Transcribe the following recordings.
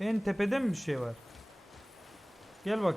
En tepede mi bir şey var? Gel bak.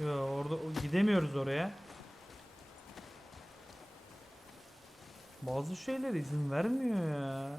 Ya orada gidemiyoruz oraya. Bazı şeyler izin vermiyor ya.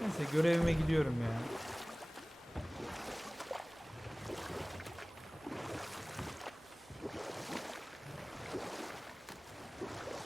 Neyse görevime gidiyorum ya.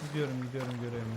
Gidiyorum gidiyorum görevime.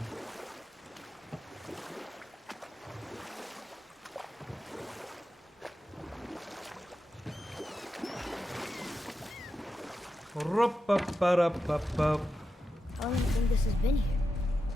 How long do you think this has been here?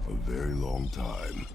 A very long time.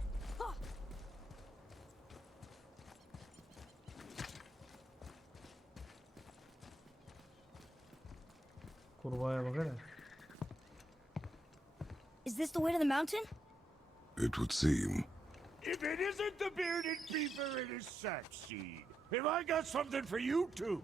This the way to the mountain? It would seem. If it isn't the bearded beaver, it is Sackseed. Have I got something for you too?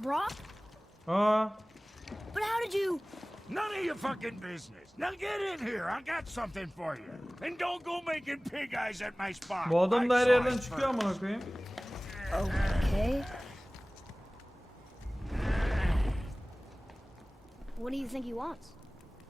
Brock? Aa, But how did you... None of your fucking business. Now get in here. I got something for you. And don't go making pig eyes at my spot. bu adam da I her saw yerden it çıkıyor first. amına koyayım. Okay. What do you think he wants?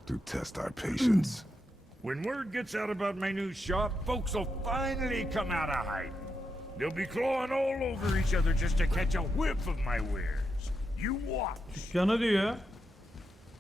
To test our patience. Hmm. When word gets out about my new shop, folks will finally come out of hiding. They'll be clawing all over each other just to catch a whiff of my wares. You watch. Dükkanı diyor.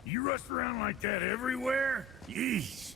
You rush around like that everywhere? Yeesh.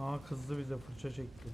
Aa kızdı bize fırça çekti.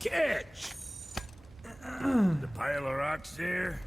Catch! The pile of rocks there?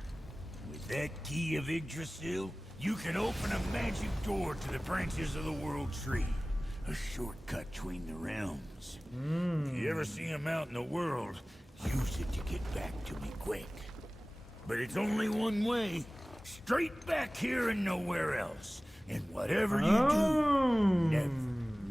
With that key of Yggdrasil, you can open a magic door to the branches of the World Tree. A shortcut between the realms. If you ever see him out in the world, use it to get back to me quick. But it's only one way. Straight back here and nowhere else. And whatever you do, Hmm. Never,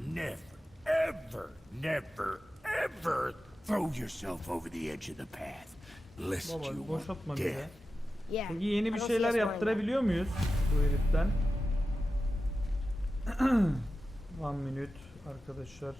never, ever, never, ever throw yourself over the edge of the path. Lest Baba you boşaltma bize. Yeah. Peki yeni bir şeyler yaptırabiliyor muyuz bu heriften? One minute arkadaşlar.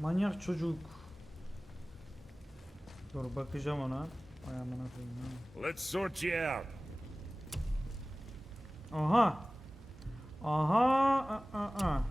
Manyak çocuk. Dur bakacağım ona. Ay amına koyayım ya. Let's sort you out. Aha. Aha. A, a, a.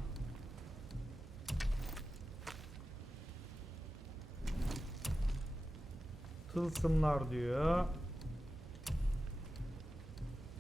Tılsımlar diyor.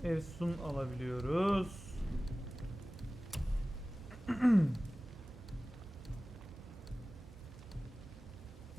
Efsun alabiliyoruz.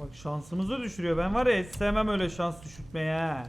Bak şansımızı düşürüyor. Ben var ya sevmem öyle şans düşürtmeyi ha.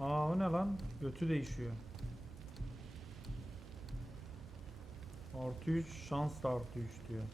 Aa o ne lan? Götü değişiyor. Artı 3 şans da artı 3 diyor.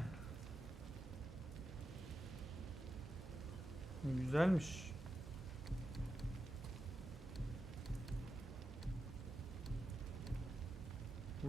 Güzelmiş.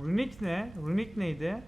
Runik ne? Runik neydi?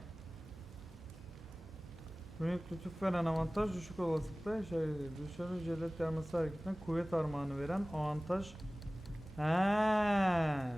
Runik lütuf veren avantaj düşük olasılıkla işaret edilir. Dışarı celet yarması hareketine kuvvet armağanı veren avantaj. He.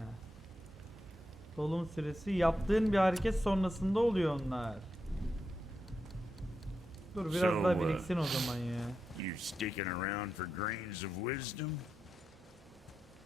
Dolum süresi yaptığın bir hareket sonrasında oluyor onlar. Dur biraz So, daha uh, biriksin o zaman ya. You sticking around for grains of wisdom?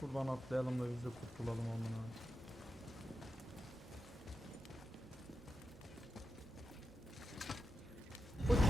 Buradan atlayalım da biz de kurtulalım ondan.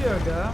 Uçuyor aga.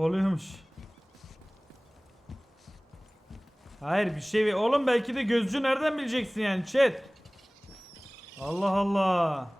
Oluyormuş. Hayır bir şey oğlum belki de gözcü nereden bileceksin yani chat. Allah Allah.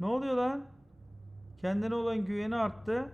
Ne oluyor lan? Kendine olan güveni arttı.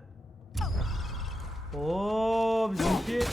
Oo bizimki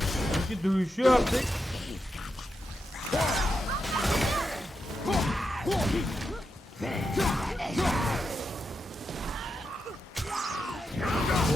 bizimki dövüşüyor artık.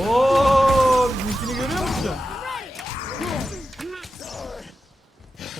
Oo bizimkini görüyor musun?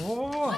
Oo.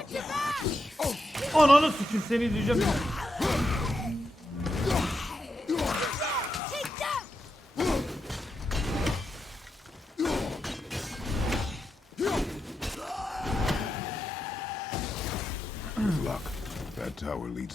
Ananı sikim seni izleyeceğim.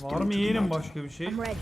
Var mı to the yeğenim başka bir şey? I'm ready.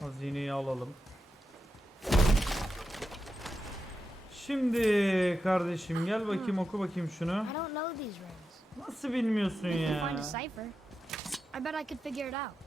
Hazineyi alalım. Şimdi kardeşim gel bakayım oku bakayım şunu. Nasıl bilmiyorsun ya? I bet I could figure it out.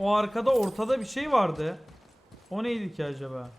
O arkada ortada bir şey vardı. O neydi ki acaba?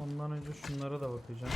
Ondan önce şunlara da bakacağım.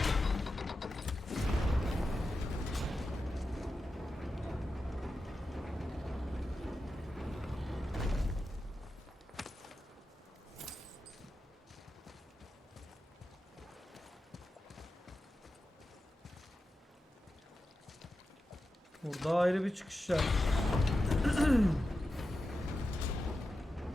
Burada ayrı bir çıkış var.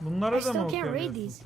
Bunlara da mı still can't okuyorsun? read these.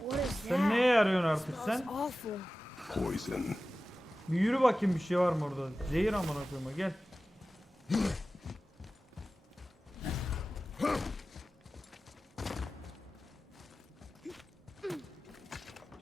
What is Sen that? neye yarıyorsun artık sen? awful. Poison. Bir yürü bakayım bir şey var mı orada? Zehir amına koyma gel.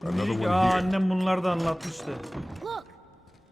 Another Aa, annem bunları da anlatmıştı. Look,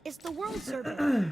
it's the world serpent.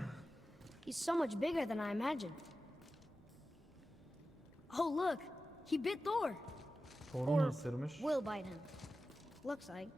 He's so much bigger than I imagined. Oh, look, he bit Thor. Or ısırmış. will bite him. Looks like.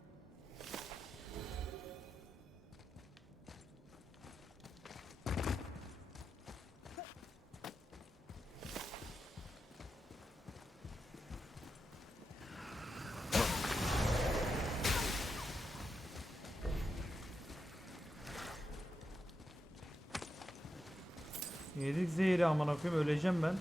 Yedik zehri amına koyayım öleceğim ben.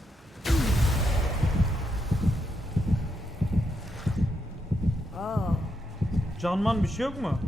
Canman bir şey yok mu?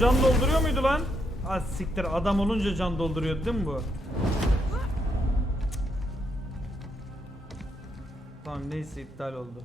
Can dolduruyor muydu lan? Az siktir adam olunca can dolduruyor değil mi bu? Tamam neyse iptal oldu.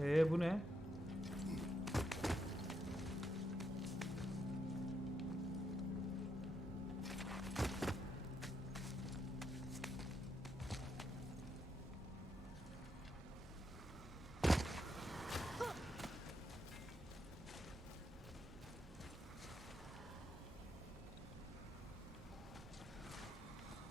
Ee bu ne?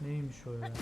Neymiş o ya?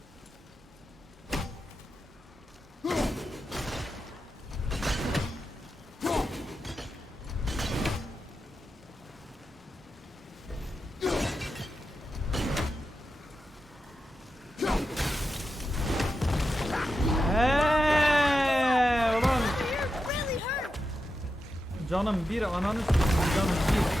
Canım bir ananı canım bir.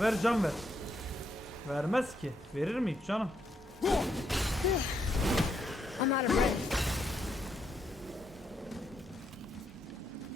Ver can ver. Vermez ki. Verir mi hiç canım?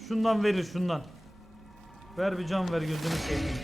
Şundan verir şundan. Ver bir can ver gözünü seveyim.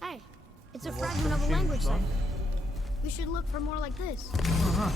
Hey, it's a fragment of a language lan. cipher. We should look for more like this. Aha.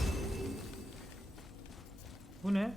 Bu ne?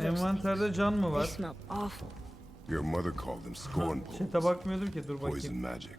Envanterde can mı var? Your mother called them scorn Çete poles. bakmıyordum ki dur Poison bakayım. magic.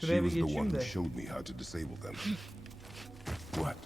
Şuraya She bir was the one geçeyim who de. showed me how to disable them. What?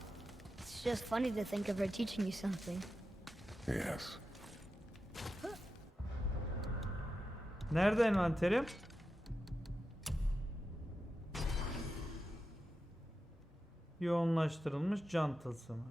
It's just funny to think of her teaching you something. Yes. Nerede envanterim? Yoğunlaştırılmış can tılsımı.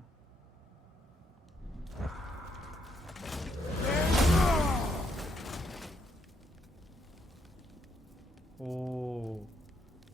Oo.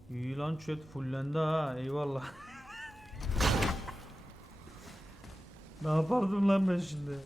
İyi lan chat fullendi ha eyvallah. ne yapardım lan ben şimdi?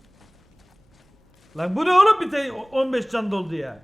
Lan bu ne oğlum bir tek 15 can doldu ya.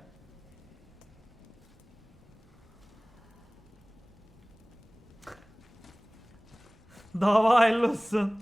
Dava hayırlı olsun.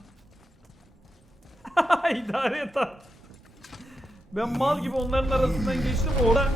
İdare et. Ben mal gibi onların arasından geçtim orada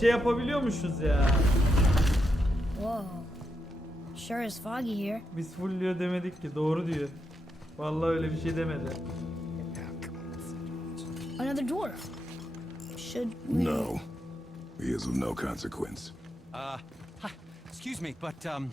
şey yapabiliyormuşuz ya. Whoa. Sure is foggy here. Biz full demedik ki doğru diyor. Vallahi öyle bir şey demedi. Another dwarf. Should we... No. He is of no consequence. Uh, excuse me, but, um,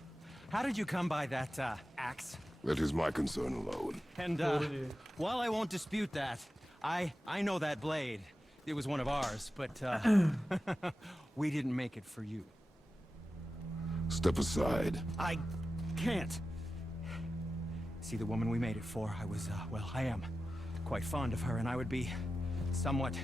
how did you come by that, uh, axe? That is my concern alone. And, uh, while I won't dispute that, I, I know that blade. It was one of ours, but, uh, we didn't make it for you. Step aside. I can't. See, the woman we made it for, I was, uh, well, I am quite fond of her, and I would be somewhat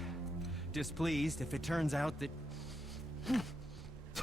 displeased if it turns out that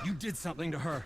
you did something to her.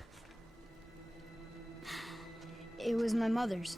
It was my mother's.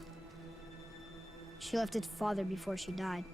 She left its father before she died.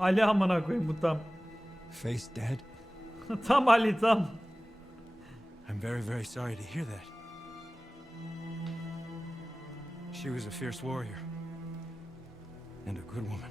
Ali amına koyayım bu tam. Face dead? tam Ali tam. I'm very, very sorry to hear that. She was a fierce warrior. And a good woman.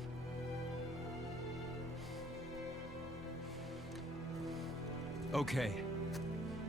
Okay.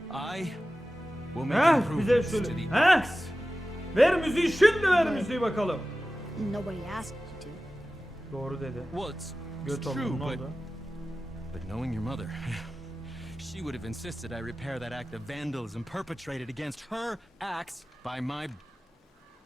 I will make Heh, bize improvements to şöyle. the Heh. Ver müziği şimdi ver müziği bakalım. Nobody asked you to. Doğru dedi. Well, it's, it's Göt true, oldum ne but, oldu? but knowing your mother, she would have insisted I repair that act of vandalism perpetrated against her axe by my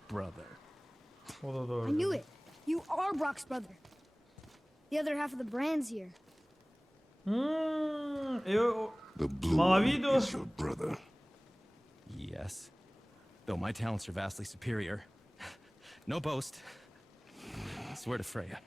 brother. O da doğru. I knew it. You are Brock's brother. The other half of the brand's here. Hmm, o, The blue Maviydi is your brother. Yes. Though my talents are vastly superior. No boast. I swear to Freya.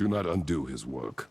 Do not undo his work.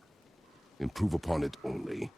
Improve upon it only.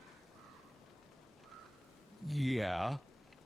Yeah,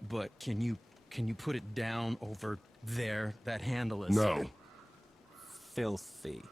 but can you can you put it down over there? That handle is No. filthy.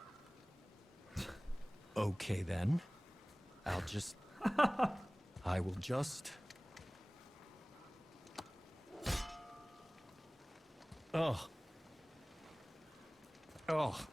Okay then. I'll just I will just Oh. Oh.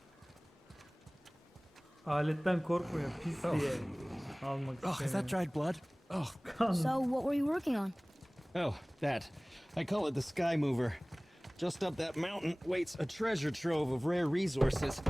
Aletten korkmuyor pis oh. diye. Almak Oh, is that istemiyor. dried blood? Oh, god. So, what were you working on? Oh, that. I call it the Sky Mover. Just up that mountain waits a treasure trove of rare resources.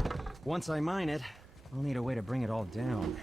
Once I mine it, I'll need a way to bring it all down.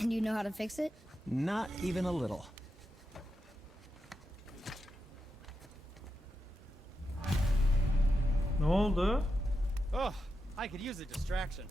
And you know how to fix it? Not even a little. Ne oldu? Oh, I could use a distraction.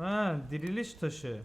Ha, diriliş taşı.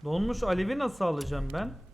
Donmuş alevi nasıl alacağım ben?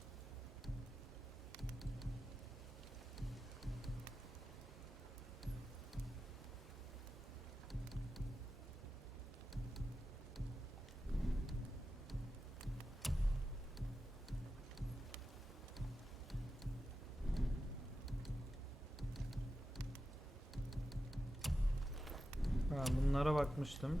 Ha, bunlara bakmıştım.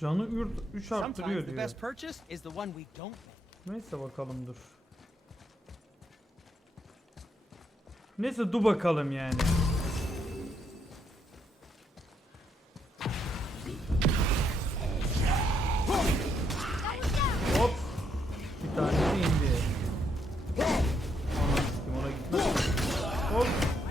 Canı 3 arttırıyor diyor. Neyse bakalım dur. Neyse dur bakalım yani.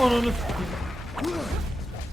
Onunu sikeyim.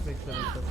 Bekle bekle.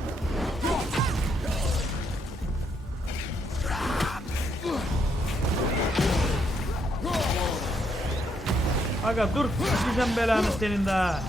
Aga dur sikeceğim belanı senin daha.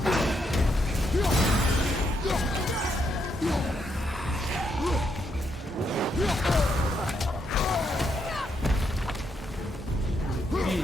Bir,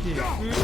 iki, üç.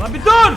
Lan bir dur!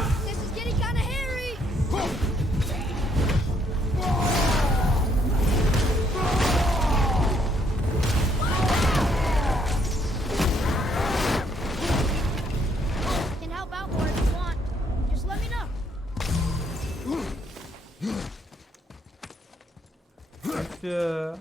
This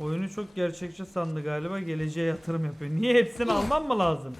Oyunu çok gerçekçi sandı galiba geleceğe yatırım yapıyor. Niye hepsini almam mı lazım?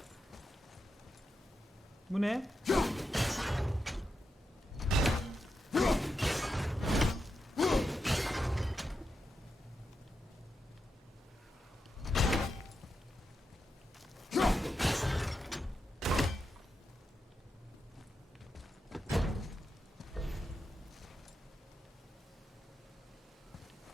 Bu ne?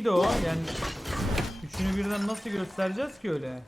Neydi o? Yani üçünü birden nasıl göstereceğiz ki öyle?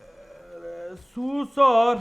Ee, Susar.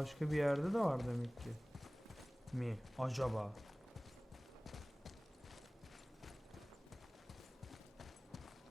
Başka bir yerde de var demek ki. Mi? Acaba?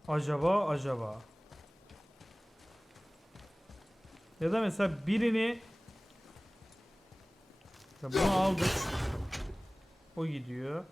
Acaba acaba. Ya da mesela birini ya bunu aldık. O gidiyor.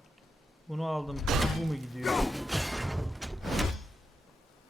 Bunu aldım. Bu mu gidiyor?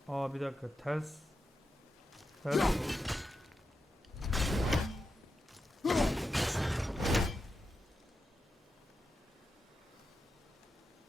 Aa bir dakika ters. Ters.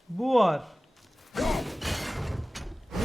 Bu var.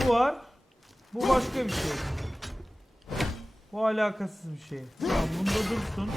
Bu var. Bu başka bir şey. Bu alakasız bir şey. Tamam bunda dursun.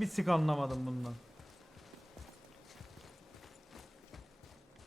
Bir sik anlamadım bundan.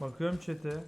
Bakıyorum çete.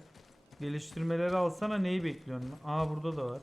Geliştirmeleri alsana neyi bekliyorsun? Aa burada da var.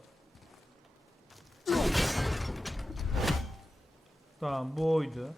Tamam bu oydu.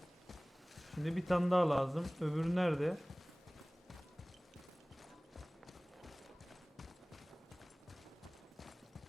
Şimdi bir tane daha lazım. Öbürü nerede?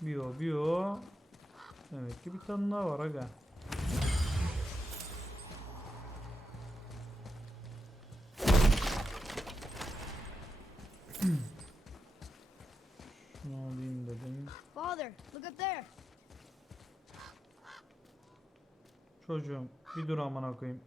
Bio bio. Demek ki bir tane daha var aga. Çocuğum bir dur aman koyayım.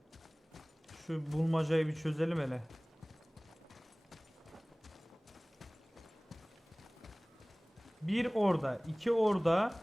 Şu bulmacayı bir çözelim hele. Bir orada, iki orada.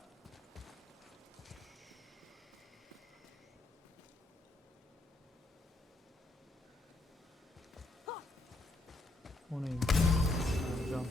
O neymiş? Ha, cam.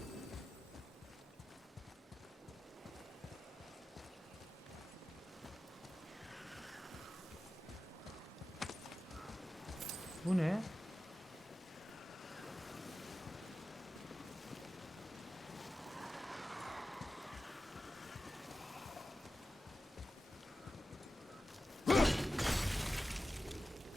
Bu ne?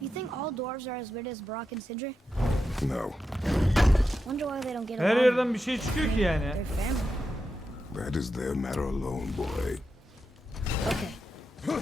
You think all dwarves are as weird as Brock and Sindri? No, Wonder why they don't get Her along. yerden bir şey çıkıyor ki yani. They're family. that is their matter alone, boy. Okay.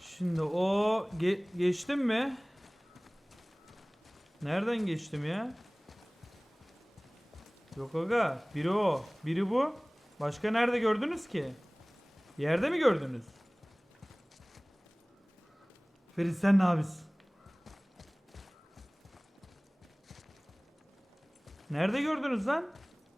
Şimdi o ge- geçtim mi? Nereden geçtim ya? Yok aga, biri o, biri bu. Başka nerede gördünüz ki? Yerde mi gördünüz? Ferit sen ne abisin? Nerede gördünüz lan?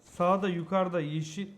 Sağda, yukarıda, yeşil.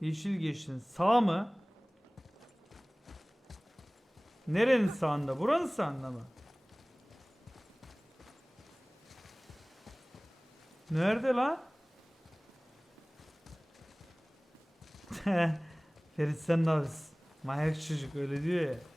Yeşil geçtin. Sağ mı? Nerenin sağında? Buranın sağında mı? Nerede lan? Ferit sen ne yapıyorsun? Manyak çocuk öyle diyor ya.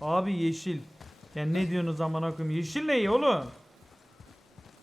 Abi yeşil. Ya ne diyorsunuz amına koyayım? Yeşil ne oğlum?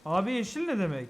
Abi yeşil ne demek?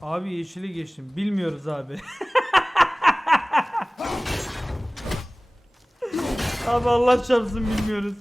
Abi yeşili geçtim. Bilmiyoruz abi. Abi Allah çarpsın bilmiyoruz.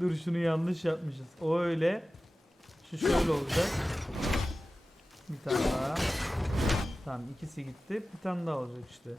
Dur şunu yanlış yapmışız. O öyle. Şu şöyle olacak. Bir tane daha. Tamam ikisi gitti. Bir tane daha olacak işte.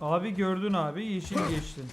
Abi gördün abi yeşil geçtin.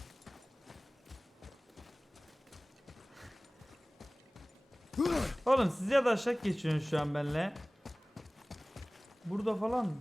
Oğlum siz ya da aşağı geçiyorsunuz şu an benimle. Burada falan mı?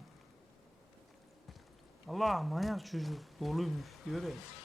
Allah manyak çocuk doluymuş diyor ya.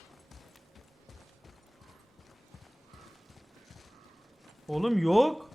Oğlum yok.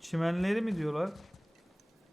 Çimenleri mi diyorlar?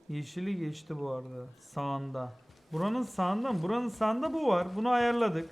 Yeşili geçti bu arada. Sağında. Buranın sağında mı? Buranın sağında bu var. Bunu ayarladık.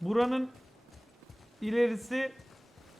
Buranın ilerisi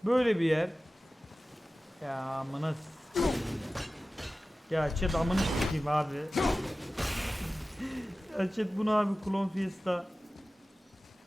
böyle bir yer. Ya amına Ya chat s**eyim abi. ya chat bunu abi Klon Fiesta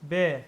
B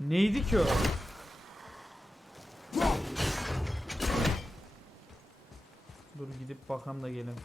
Neydi ki o? Dur gidip bakalım da gelin.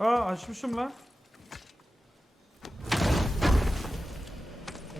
Aa açmışım lan.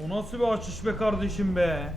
O nasıl bir açış be kardeşim be.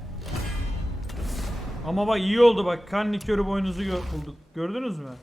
Ama bak iyi oldu bak kan likörü boynuzu gö- bulduk. Gördünüz mü?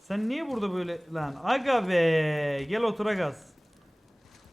Sen niye burada böyle lan? Aga be gel otur agaz.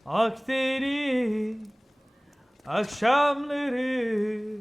Akteri akşamları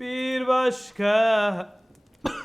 bir başka?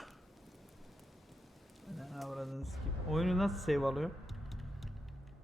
Oyunu nasıl save alıyor?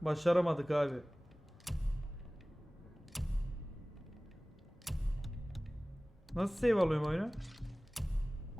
Başaramadık abi. Nasıl save alıyorum oyunu?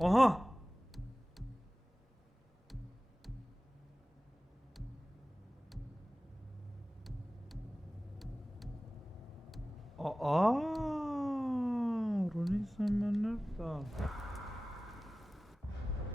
Aha! Aa! Ronin Summoner tamam.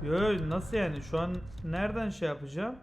Yo nasıl yani? Şu an nereden şey yapacağım?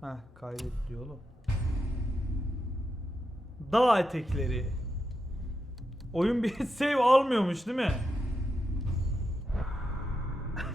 Heh kaydet diyor oğlum. Dağ etekleri. Oyun bir save almıyormuş değil mi?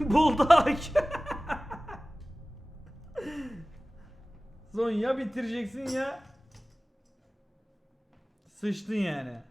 Buldak. Son ya bitireceksin ya sıçtın yani.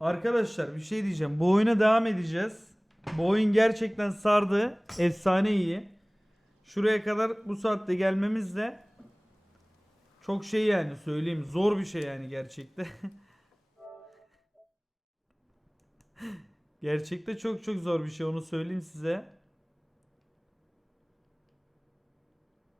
Arkadaşlar bir şey diyeceğim. Bu oyuna devam edeceğiz. Bu oyun gerçekten sardı. Efsane iyi. Şuraya kadar bu saatte gelmemiz de çok şey yani söyleyeyim. Zor bir şey yani gerçekte. gerçekte çok çok zor bir şey onu söyleyeyim size.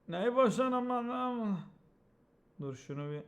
Neyi başan aman ama. Dur şunu bir